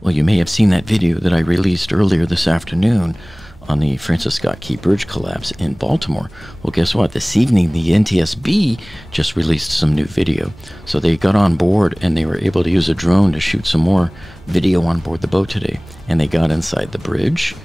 Well, you may have seen that video that I released earlier this afternoon on the Francis Scott Key Bridge collapse in Baltimore. Well, guess what? This evening, the NTSB just released some new video. So they got on board and they were able to use a drone to shoot some more video on board the boat today. And they got inside the bridge.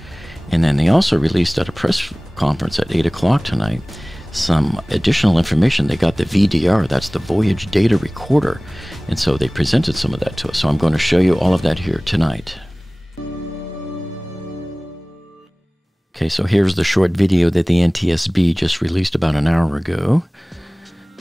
And then they also released at a press conference at 8 o'clock tonight some additional information. They got the VDR, that's the Voyage Data Recorder. And so they presented some of that to us. So I'm going to show you all of that here tonight. Okay, so here's the short video that the NTSB just released about an hour ago.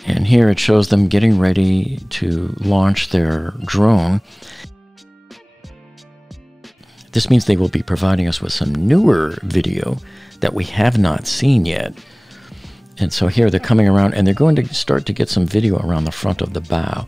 And here it shows them getting ready to launch their drone. This means they will be providing us with some newer video that we have not seen yet. And so here they're coming around and they're going to start to get some video around the front of the bow.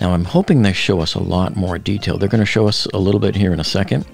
Now I'm hoping they show us a lot more detail. They're going to show us a little bit here in a second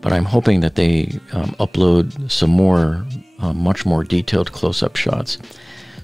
but I'm hoping that they um, upload some more, uh, much more detailed close up shots.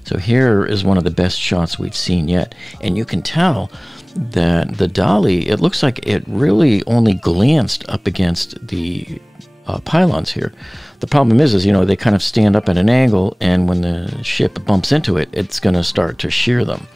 So here is one of the best shots we've seen yet. And you can tell that the Dali, it looks like it really only glanced up against the uh, pylons here. The problem is, is, you know, they kind of stand up at an angle, and when the ship bumps into it, it's going to start to shear them.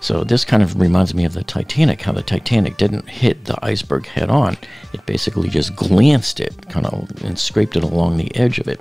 So this kind of reminds me of the Titanic, how the Titanic didn't hit the iceberg head on. It basically just glanced it, kind of, and scraped it along the edge of it.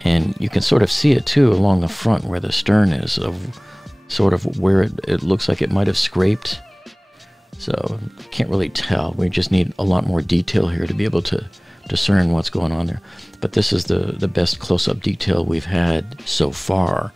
And you can sort of see it too along the front where the stern is, of sort of where it, it looks like it might have scraped. So can't really tell. We just need a lot more detail here to be able to discern what's going on there. But this is the, the best close-up detail we've had so far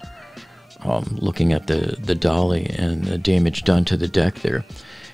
um, looking at the, the Dali and the damage done to the deck there.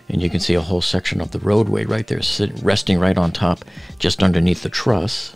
And you can see a whole section of the roadway right there, sitting, resting right on top, just underneath the truss.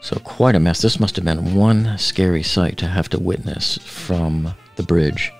So quite a mess. This must have been one scary sight to have to witness from the bridge.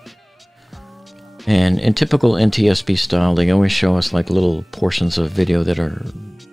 And in typical NTSB style, they always show us like little portions of video that are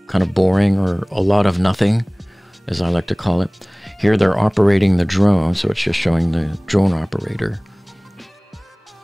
kind of boring or a lot of nothing as I like to call it. Here they're operating the drone, so it's just showing the drone operator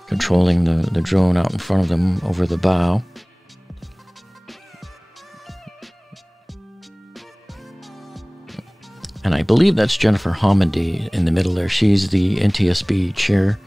controlling the, the drone out in front of them over the bow. And I believe that's Jennifer Homendy in the middle there. She's the NTSB chair.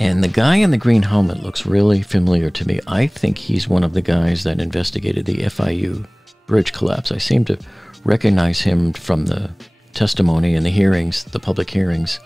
And the guy in the green helmet looks really familiar to me. I think he's one of the guys that investigated the FIU bridge collapse. I seem to recognize him from the testimony and the hearings, the public hearings.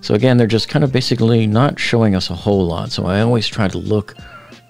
So again, they're just kind of basically not showing us a whole lot. So I always try to look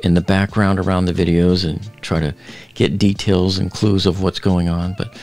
in the background around the videos and try to get details and clues of what's going on. But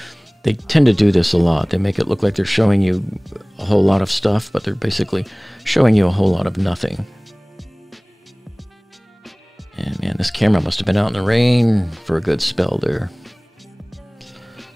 they tend to do this a lot. They make it look like they're showing you a whole lot of stuff, but they're basically showing you a whole lot of nothing. And man, this camera must have been out in the rain for a good spell there.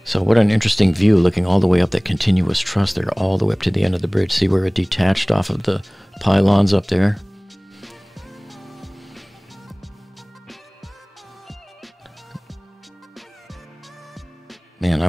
So what an interesting view looking all the way up that continuous truss there, all the way up to the end of the bridge. See where it detached off of the pylons up there?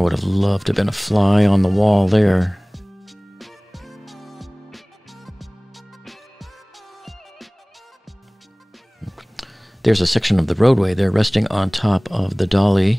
Would have loved to have been a fly on the wall there. There's a section of the roadway there resting on top of the Dali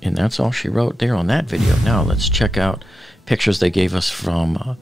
And that's all she wrote there on that video. Now let's check out pictures they gave us from uh,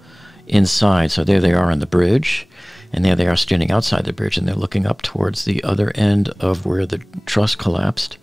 inside. So there they are on the bridge, and there they are standing outside the bridge, and they're looking up towards the other end of where the truss collapsed.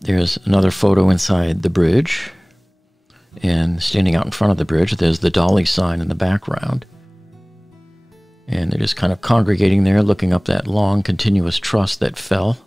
There's another photo inside the bridge, and standing out in front of the bridge, there's the Dali sign in the background. And they're just kind of congregating there, looking up that long, continuous truss that fell.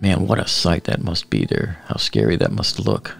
Man, what a sight that must be there. How scary that must look.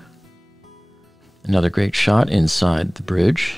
Another great shot inside the bridge.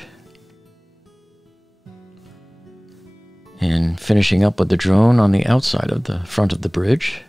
Finishing up with the drone on the outside of the front of the bridge.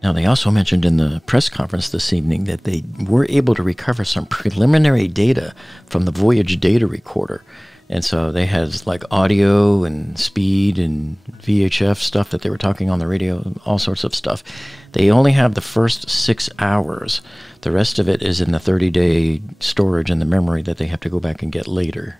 Now, they also mentioned in the press conference this evening that they were able to recover some preliminary data from the Voyage data recorder And so they had like audio and speed and VHF stuff that they were talking on the radio, all sorts of stuff. They only have the first six hours. The rest of it is in the 30 day storage and the memory that they have to go back and get later.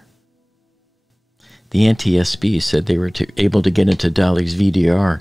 The NTSB said they were to, able to get into Dali's VDR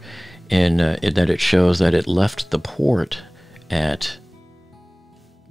and uh, that it shows that it left the port at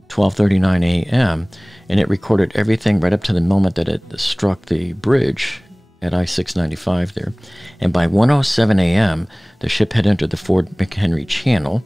12:39 a.m. and it recorded everything right up to the moment that it struck the bridge at I-695 there. And by 1:07 a.m., the ship had entered the Fort McHenry Channel,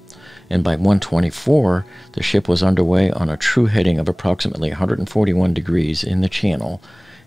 and by 1:24, the ship was underway on a true heading of approximately 141 degrees in the channel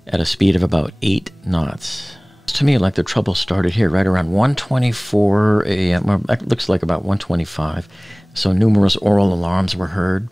at a speed of about 8 knots. To me, like the trouble started here, right around 1:24 a.m. It looks like about 1:25. So numerous oral alarms were heard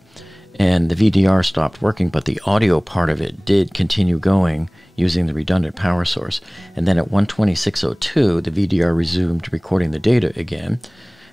and the VDR stopped working, but the audio part of it did continue going using the redundant power source. And then at 126.02, the VDR resumed recording the data again.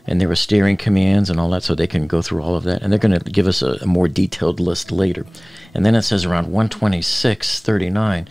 And there were steering commands and all that, so they can go through all of that. And they're going to give us a, a more detailed list later. And then it says around 126.39,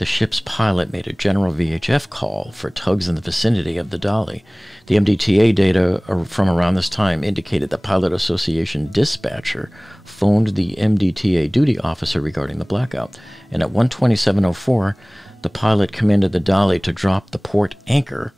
the ship's pilot made a general VHF call for tugs in the vicinity of the Dali. The MDTA data from around this time indicated the Pilot Association dispatcher phoned the MDTA duty officer regarding the blackout. And at 127.04, the pilot commanded the Dali to drop the port anchor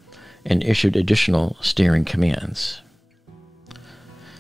and issued additional steering commands.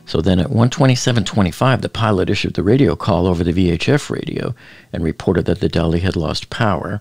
So then at 127.25, the pilot issued the radio call over the VHF radio and reported that the Dali had lost power.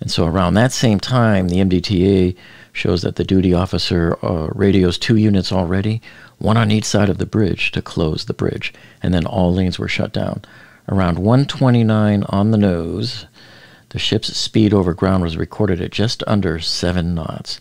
And so around that same time, the MDTA shows that the duty officer uh, radios two units already, one on each side of the bridge to close the bridge, and then all lanes were shut down. Around 129 on the nose, the ship's speed over ground was recorded at just under 7 knots.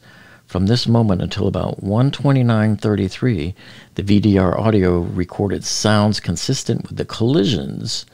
From this moment until about 129.33, the VDR audio recorded sounds consistent with the collisions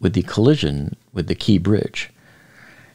with the collision with the key bridge.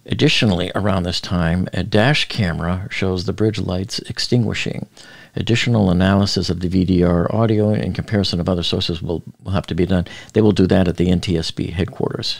Additionally, around this time, a dash camera shows the bridge lights extinguishing. Additional analysis of the VDR audio in comparison of other sources will, will have to be done. They will do that at the NTSB headquarters.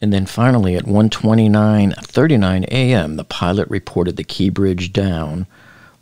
And then finally, at 1:29:39 a.m., the pilot reported the key bridge down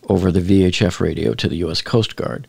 over the VHF radio to the U.S. Coast Guard.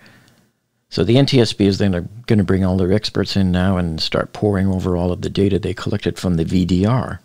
So the NTSB is then going to bring all their experts in now and start poring over all of the data they collected from the VDR.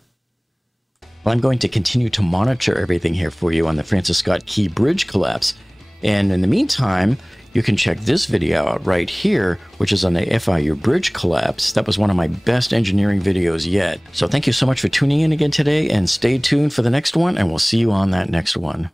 Well, I'm going to continue to monitor everything here for you on the Francis Scott Key Bridge collapse. And in the meantime, you can check this video out right here, which is on the FIU bridge collapse. That was one of my best engineering videos yet. So thank you so much for tuning in again today and stay tuned for the next one and we'll see you on that next one.